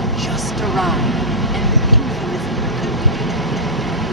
have just arrived, and the infamous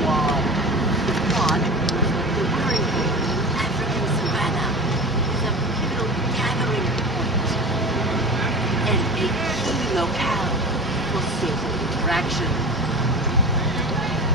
Quad. The Quad, the worrying African savannah, is a pivotal gathering point and a key locale for social interaction.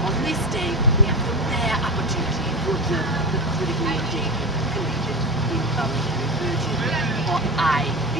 On this day, we have the rare opportunity to observe the critically endangered collegiate involuntary virgin, or IV,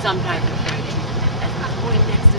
sometimes referred to as the nerd,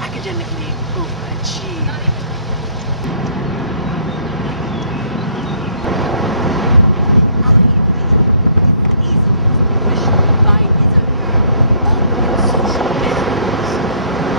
academically overachieved.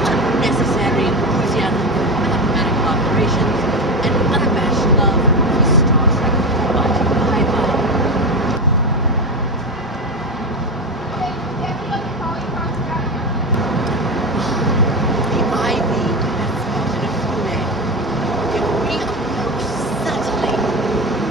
Unnecessary enthusiasm for diplomatic operations and unabashed love for Star Trek Almighty Bye-bye. The IV has spotted a female. If we approach subtly,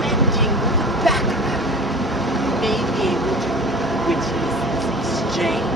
bending the background, we may be able to witness this exchange.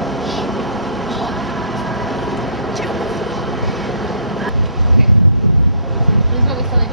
This is what we selling.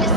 This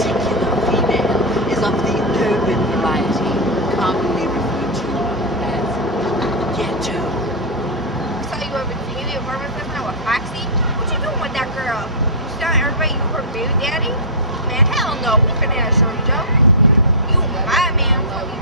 particular female is of the urban variety, commonly referred to as ghetto. saw you over at the apartment last night with Foxy. What you doing with that girl? You telling everybody you her baby daddy? Man, hell no. We finna have a shorty Joe. You my man. What you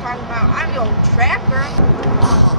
talking about? I'm your trap girl. Ah,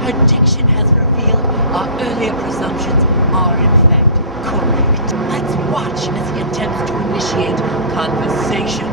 her diction has revealed our earlier presumptions are in fact correct. Let's watch as he attempts to initiate conversation.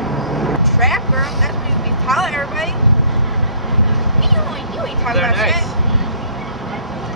Trap girl? That's what telling everybody. You ain't, you ain't talking They're about nice. shit.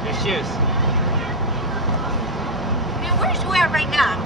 Your shoes. Man, where's you at right now?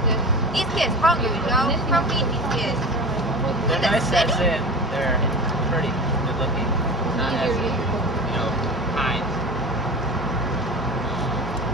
These kids hungry, you know? Come feed these kids. They're nice as in they're pretty, good looking. Not as you know, kind.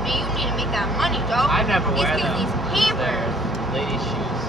Man, you need to make that money, Joe. I never these wear them. These pampers. ladies' shoes,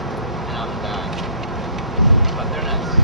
and I'm a guy. But they're nice.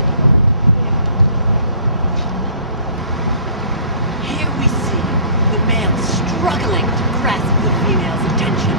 Here we see the male struggling to grasp the female's attention.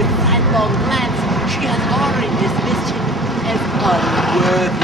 With sidelong glance, she has already dismissed him as unworthy.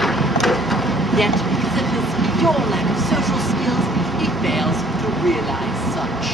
Yet, because of his pure lack of social skills, he fails to realize such.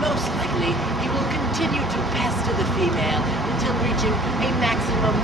Most likely, he will continue to pester the female until reaching a maximum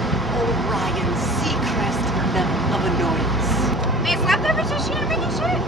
Ryan Seacrest level of annoyance. Man, slap that bitch and she making shit.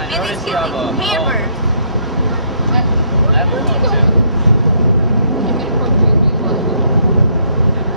I Man, these noticed you kids have a need pampers. level one too.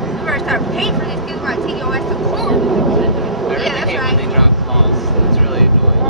You better start paying for these kids while I take your ass to court. I really Yeah, that's hate right. when they drop balls. It's really annoying.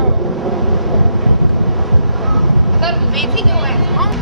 Man, take your ass home.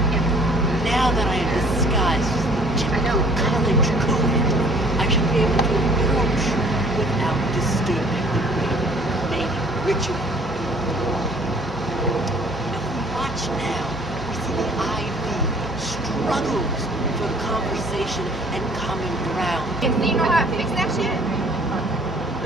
Now that I have disguised typical college coed, I should be able to approach without disturbing the mating ritual. If we watch now, we see the IV struggles for conversation and common ground. Yeah, you know how to fix that shit?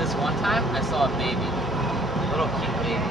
This one time, I saw a baby. A little cute baby.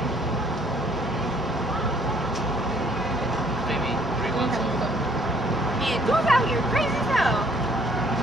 Maybe three months old. Man, dudes out here crazy as hell.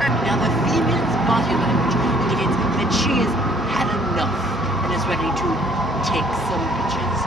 Now the female's body language indicates that she has had enough and is ready to take some bitches